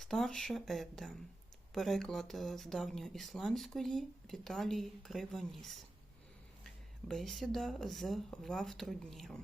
Старша Едда. Переклад е, з давньоісландської Віталій Кривоніс. Бесіда з Вавтрудніром.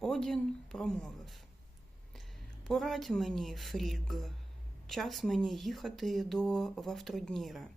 Одін промовив. Порадь мені, Фріг, час мені їхати до Вавтрудніра.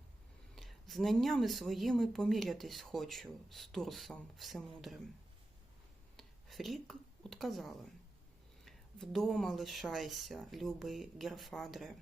Знаннями своїми помірятись хочу з Турсом Всемудрим. Фріг отказала. Вдома лишайся, любий Герфадре,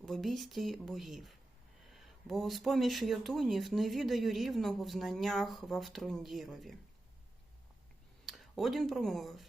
в обійсті богів, бо з поміж йотунів не відаю рівного в знаннях Вавтрундірові. Одін промовив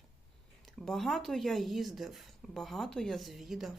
Багато я їздив, багато я звідав,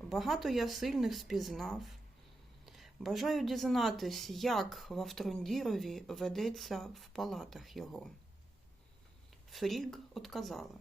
багато я сильних спізнав. Бажаю дізнатись, як Вавтрундірові ведеться в палатах його. Фріг отказала.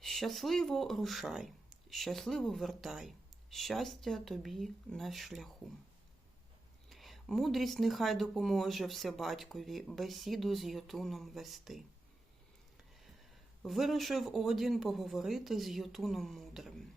Щасливо рушай, щасливо вертай, щастя тобі на шляху. Мудрість нехай допоможе всебатькові бесіду з Йотуном вести. Вирушив Одін поговорити з Йотуном мудрим.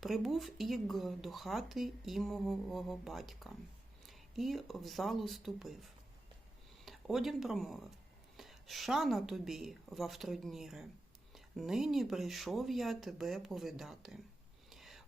Прибув Іг до хати імового батька і в залу ступив. Одін промовив Шана тобі, Вавтродніре, нині прийшов я тебе повидати.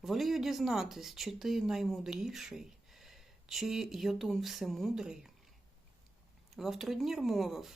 Волію дізнатись, чи ти наймудріший, чи Йотун всемудрий. Вавтроднір мовив,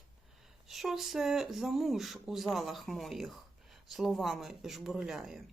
що це за муж у залах моїх, словами жбурляє.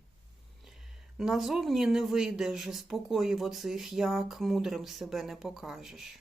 Назовні не вийдеш з покоїв оцих, як мудрим себе не покажеш.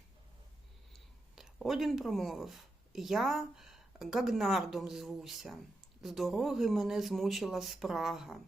Одін промовив Я Гагнардом звуся, з дороги мене змучила спрага,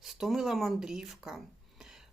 стомила мандрівка.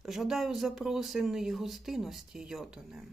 Жадаю запросеної гостинності, Йотоне.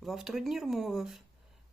Вавтроднір мовив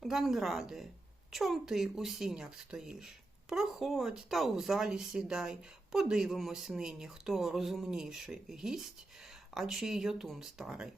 Ганграде, чом ти у сінях стоїш? Проходь та у залі сідай, подивимось нині, хто розумніший гість, а чи йотун старий.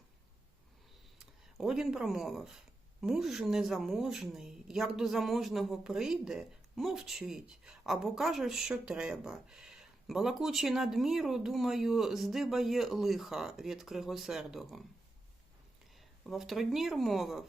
Одін промовив Муж незаможний, як до заможного прийде, мовчить або каже, що треба. Балакучий надміру, думаю, здибає лиха від Кригосердого. Вавтроднір мовив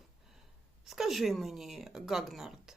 Скажи мені, Гагнард,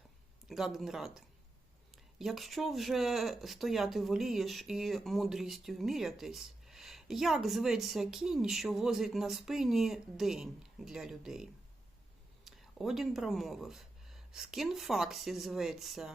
Гагнрад, якщо вже стояти волієш і мудрістю мірятись, як зветься кінь, що возить на спині день для людей? Одін промовив Скінфаксі зветься,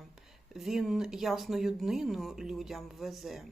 він ясною днину людям везе.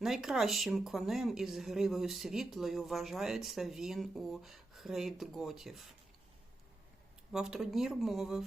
Найкращим конем із гривою світлою вважається він у Хрейдготів. Вавтроднір мовив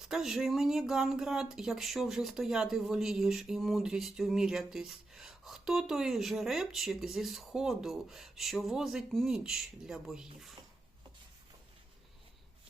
Скажи мені, Ганград, якщо вже стояти волієш і мудрістю мірятись, хто той жеребчик зі сходу, що возить ніч для богів?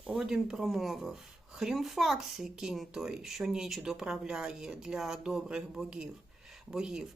Одін промовив Хрімфаксі кінь той, що ніч доправляє для добрих богів. богів.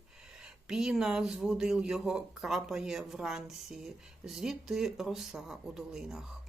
Піна з водил його капає вранці, звідти роса у долинах.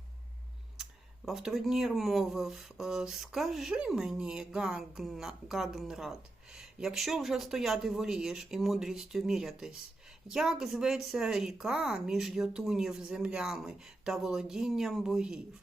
Вавтруднір мовив Скажи мені, Гагнрад, якщо вже стояти волієш і мудрістю мірятись, як зветься ріка між йотунів землями та володінням богів?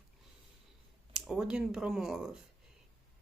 Одін промовив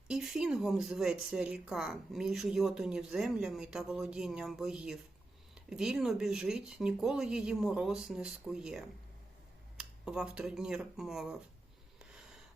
І фінгом зветься ріка між йотунів землями та володінням богів. Вільно біжить, ніколи її мороз не скує. Вавтроднір мовив.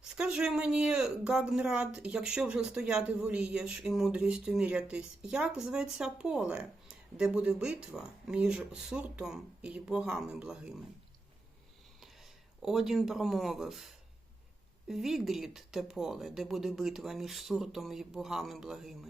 Скажи мені, Гагнрад, якщо вже стояти волієш і мудрістю мірятись, як зветься поле, де буде битва між суртом і богами благими? Одін промовив Вігрід те поле, де буде битва між суртом і богами благими.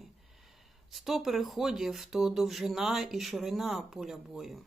Сто переходів то довжина і ширина поля бою.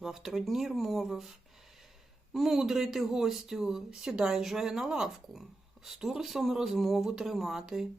Вавтроднір мовив Мудрий ти, гостю, сідай же на лавку, з турсом розмову тримати.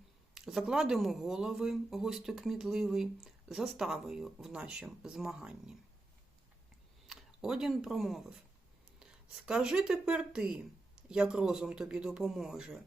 Закладемо голови, гостю кмітливий, заставою в нашім змаганні. Одін промовив Скажи тепер ти, як розум тобі допоможе,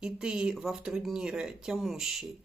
і ти, Вавтродніре, тямущий,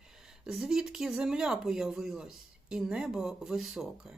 звідки земля появилась і небо високе,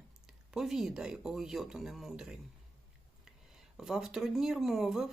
Повідай, о Йотуне мудрий. Вавтроднір мовив,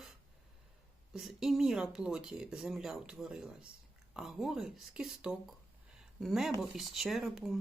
з іміра плоті земля утворилась, а гори з кісток, небо із черепу,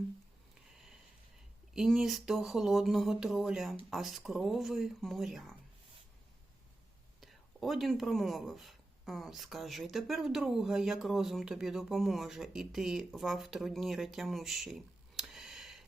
і ніс до холодного троля, а з крови моря. Одін промовив, скажи тепер вдруге, як розум тобі допоможе, і ти вавтродніре тямущий.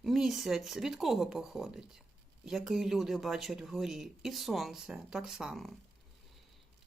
Місяць від кого походить, який люди бачать вгорі, і сонце так само.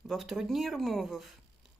Вавтроднір мовив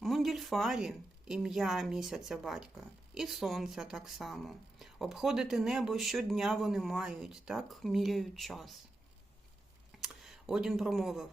Мундільфарі, ім'я місяця батька, і сонця так само. Обходити небо щодня вони мають, так міряють час. Одін промовив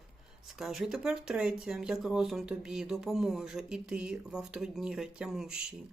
Скажи тепер втретє, як розум тобі допоможе, і ти в вавтродніре тямущий.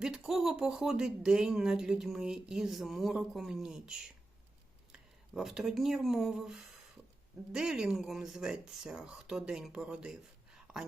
Від кого походить день над людьми і з мороком ніч? Вавтроднір мовив, Делінгом зветься, хто день породив, а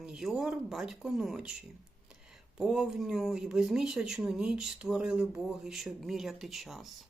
батько ночі. Повню і безмісячну ніч створили боги, щоб міряти час.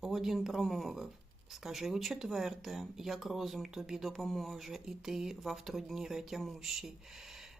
Одін промовив Скажи у четверте, як розум тобі допоможе, і ти вавтродніре ретямущий,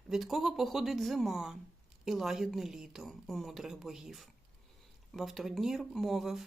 Від кого походить зима і лагідне літо у мудрих богів? Вавтроднір мовив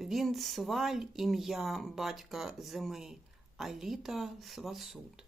Він сваль ім'я батька зими, а літа свасуд.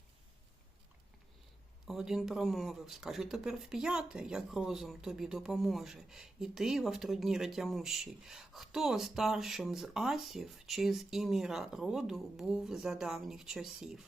Один промовив Скажи тепер вп'яте, як розум тобі допоможе, і ти вавтродніре тямущий. Хто старшим з асів чи з іміра роду був за давніх часів?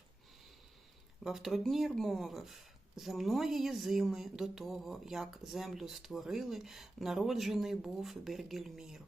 Вавтроднір мовив за многії зими до того, як землю створили, народжений був Бергельмір.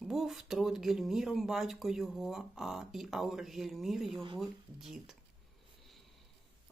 Був Трудгельміром батько його, а і Аургельмір його дід.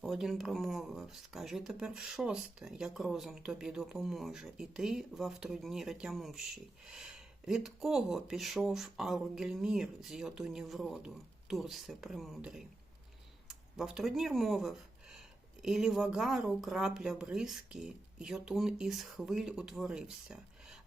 Один промовив Скажи тепер в шосте, як розум тобі допоможе, і ти вавтрудні тямущий. Від кого пішов Аургельмір з Йотунів роду, Турсе премудрий? Вавтруднір мовив Ілі вагару крапля бризки, Йотун із хвиль утворився.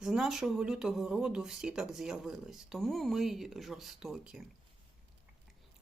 З нашого лютого роду всі так з'явились, тому ми й жорстокі.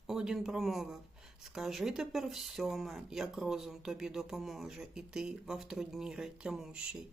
Один промовив Скажи тепер всьоме, як розум тобі допоможе, і ти вавтродніре тямущий.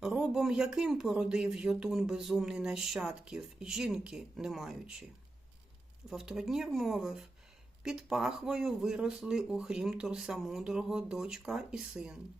Робом яким породив Йотун безумний нащадків, жінки не маючи. Вавтроднір мовив під пахвою виросли у хрім Турса мудрого дочка і син.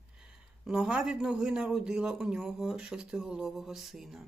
Нога від ноги народила у нього шестиголового сина.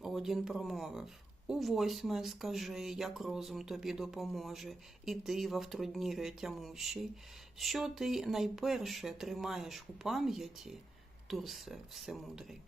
Одін промовив у восьме скажи, як розум тобі допоможе, і ти вавтрудніре тямущий, що ти найперше тримаєш у пам'яті, Турсе всемудрий.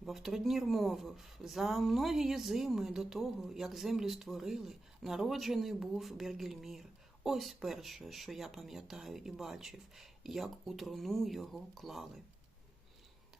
Вавтроднір мовив за многії зими до того, як землю створили, народжений був Бергельмір. Ось перше, що я пам'ятаю і бачив, як у труну його клали.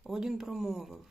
Один промовив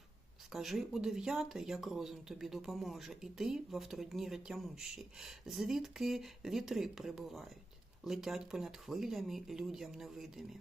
Скажи у дев'яте, як розум тобі допоможе, і ти вавтродні тямущий, звідки вітри прибувають, летять понад хвилями людям невидимі.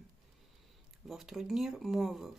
Вавтроднір мовив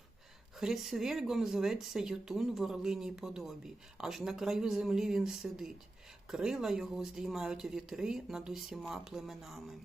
Хрисвельгом зветься Ютун в орлиній подобі, аж на краю землі він сидить, крила його здіймають вітри над усіма племенами.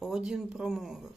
Одін промовив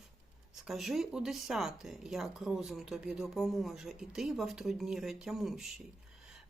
Скажи у десяте, як розум тобі допоможе, і ти вавтрудніре тямущий.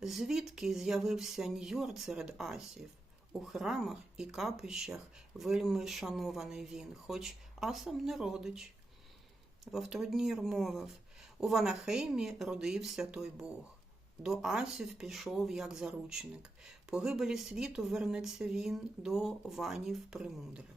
Звідки з'явився Ньор серед асів? У храмах і капищах вельми шанований він, хоч асам не родич. Вавтруднір мовив у Ванахеймі родився той Бог. До асів пішов, як заручник. Погибелі світу вернеться він до ванів премудрих.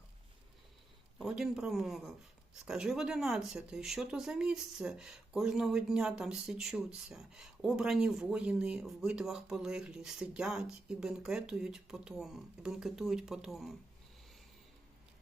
Один промовив Скажи в одинадцятий, що то за місце кожного дня там січуться, обрані воїни в битвах полеглі, сидять і бенкетують по тому, і бенкетують по тому.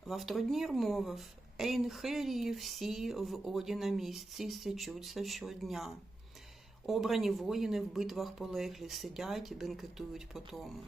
Вавтроднір мовив Ейнхерії всі в оді на місці січуться щодня. Обрані воїни в битвах полеглі, сидять і бенкетують по тому.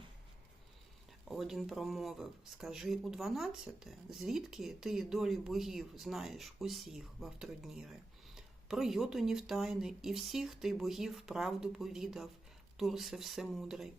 Один промовив Скажи у дванадцяте, звідки ти долі богів знаєш усіх вавтродніре? Про йотунів тайни і всіх ти богів правду повідав, Турсе всемудрий.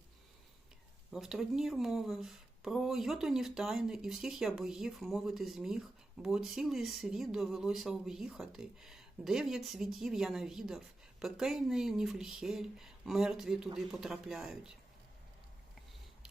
Вовтроднір мовив, про йотунів тайни і всіх я богів мовити зміг, бо цілий світ довелося об'їхати. Дев'ять світів я навідав, пекельний Ніфльхель, мертві туди потрапляють.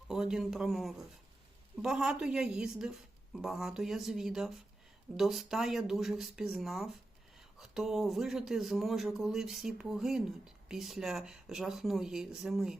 Одін промовив Багато я їздив, багато я звідав, до ста я дужих спізнав. Хто вижити зможе, коли всі погинуть після жахної зими.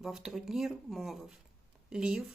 Вавтроднір мовив Лів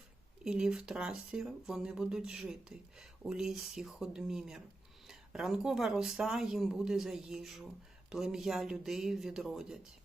і лів трасір вони будуть жити у лісі Ходмімір. Ранкова роса їм буде за їжу, плем'я людей відродять.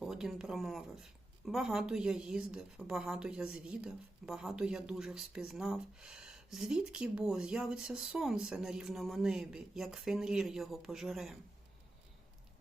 Одін промовив Багато я їздив, багато я звідав, багато я дужих спізнав. Звідки бо з'явиться сонце на рівному небі, як Фенрір його пожере?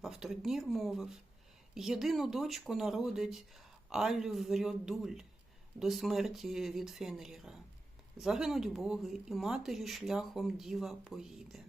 Вавтроднір мовив Єдину дочку народить Альврьодуль до смерті від Фенріра. Загинуть боги, і матері шляхом діва поїде.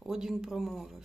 Одін промовив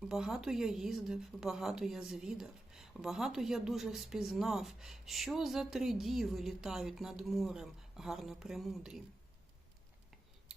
Багато я їздив, багато я звідав, багато я дуже спізнав, що за три діви літають над морем, гарно премудрі.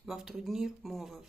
Вавтруднір мовив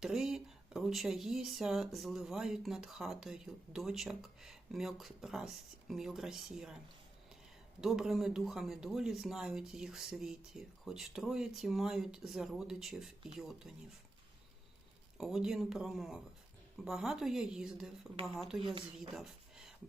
Три ручаїся зливають над хатою дочок Мьограс- Мьограсіра. Добрими духами долі знають їх в світі, хоч троє ті мають за родичів йотунів. Одін промовив Багато я їздив, багато я звідав,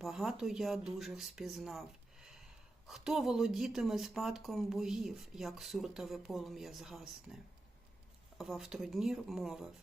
багато я дужих спізнав. Хто володітиме спадком богів, як суртове полум'я згасне? Вавтроднір мовив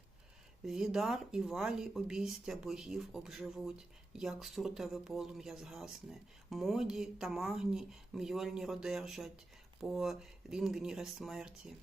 Відар і валі обійстя богів обживуть, як суртове полум'я згасне. Моді та магні мьольнір одержать по вінгніре смерті.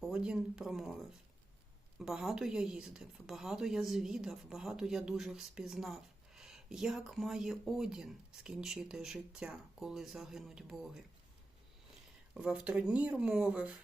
Одін промовив Багато я їздив, багато я звідав, багато я дужих спізнав. Як має Одін скінчити життя, коли загинуть боги? Вавтроднір мовив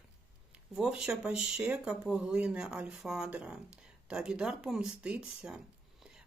Вовча пащека поглине Альфадра, та відар помститься.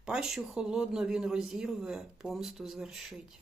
Пащу холодно він розірве, помсту звершить.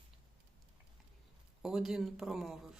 Одін промовив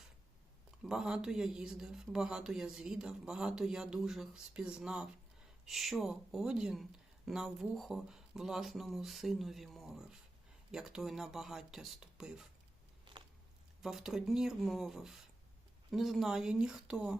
Багато я їздив, багато я звідав, багато я дужих спізнав. Що Одін на вухо власному синові мовив, як той на багаття ступив. Вавтроднір мовив Не знає ніхто,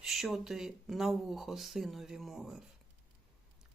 що ти на вухо синові мовив.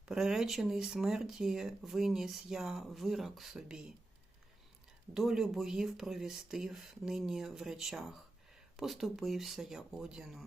Приречений смерті виніс я вирок собі, долю богів провістив нині в речах, поступився я Одіну,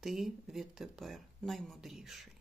ти відтепер наймудріший.